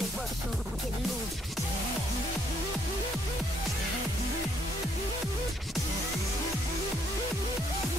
you work so you can.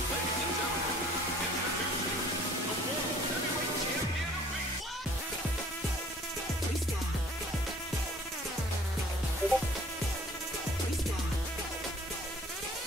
Ladies and gentlemen, the world heavyweight champion of beats.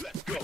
Let's go.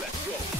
Let's go.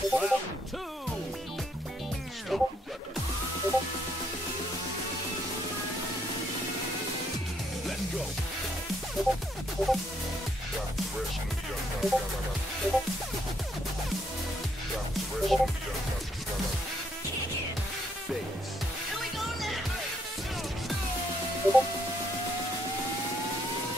Round two.